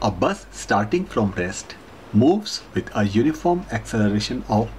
A bus starting from rest moves with a uniform acceleration of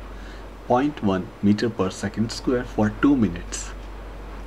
0.1 meter per second square for 2 minutes.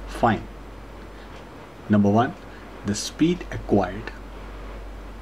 Fine. Number 1 the speed acquired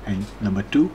and number 2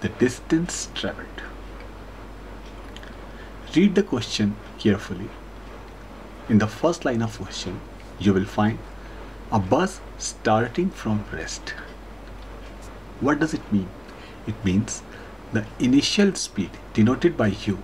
the distance traveled. Read the question carefully. In the first line of question you will find a bus starting from rest. What does it mean? It means the initial speed denoted by u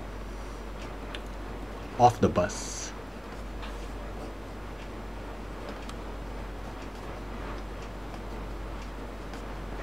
of the bus.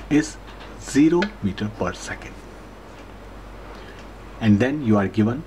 Is 0 meter per second. And then you are given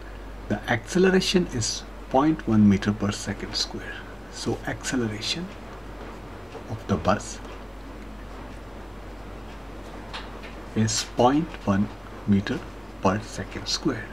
the acceleration is 0.1 meter per second square. So acceleration of the bus is 0.1 meter per second square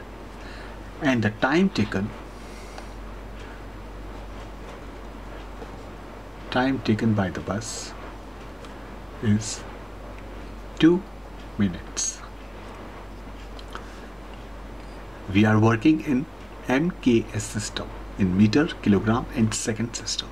and the time taken time taken by the bus is 2 minutes. We are working in MKS system in meter kilogram and second system.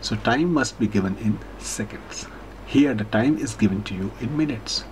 So time must be given in seconds. Here the time is given to you in minutes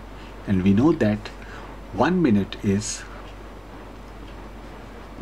and we know that 1 minute is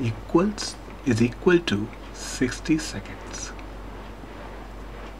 equals is equal to 60 seconds.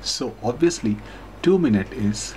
So obviously 2 minute is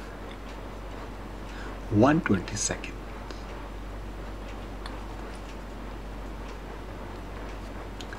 120 seconds.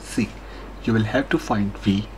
See you will have to find v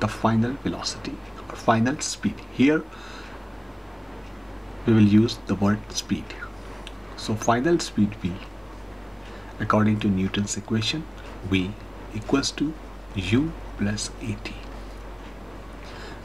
the final velocity or final speed. Here we will use the word speed. So final speed v according to Newton's equation v equals to u plus at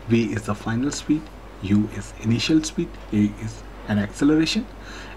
v is the final speed u is initial speed a is an acceleration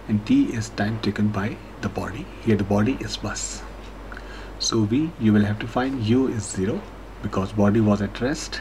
and t is time taken by the body. Here the body is bus. So v you will have to find u is 0 because body was at rest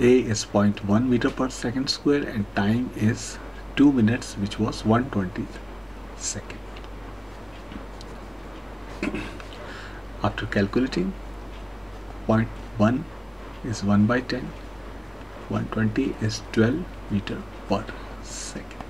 a is 0.1 meter per second square and time is 2 minutes which was 120 second. After calculating 0.1 is 1 by 10 120 is 12 meter per second.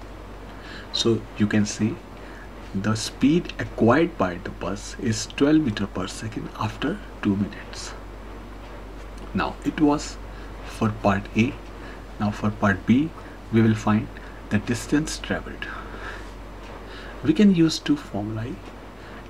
So you can see the speed acquired by the bus is 12 meter per second after 2 minutes. Now it was for part A. Now for part B, we will find the distance traveled. We can use two formulae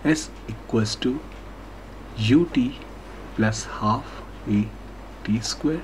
S equals to ut plus half a t square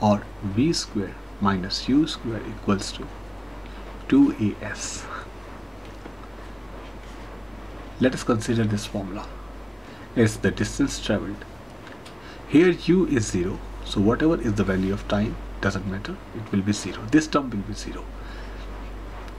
or v square minus u square equals to 2as. Let us consider this formula as the distance traveled. Here u is 0 so whatever is the value of time doesn't matter. It will be 0 this term will be 0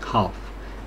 half.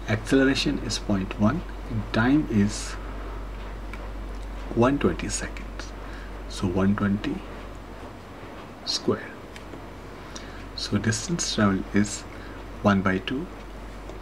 Acceleration is 0.1 and time is 120 seconds. So 120 square. So distance travel is 1 by 2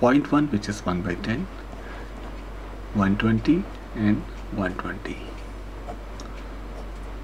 0.1 which is 1 by 10 120 and 120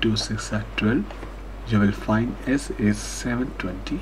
2 6 are 12 you will find S is 720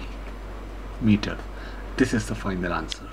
meter. This is the final answer.